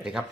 สวัสดีครับ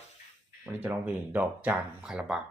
วันนี้จะร้องเพลงดอกจานคาราบาว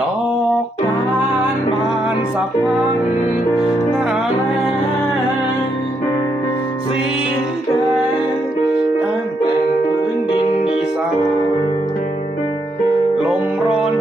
ดอกจานบานสะพัง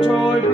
在了，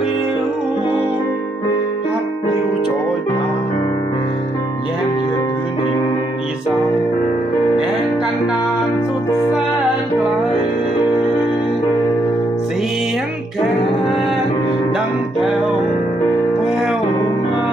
黑了再怕，影若ผื年已秀，命更難出山ไกล เสียงแคนดังแผ่วแว่วมา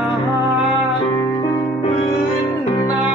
พื้นนา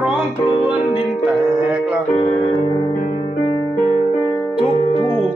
ร้องครวญดินแตก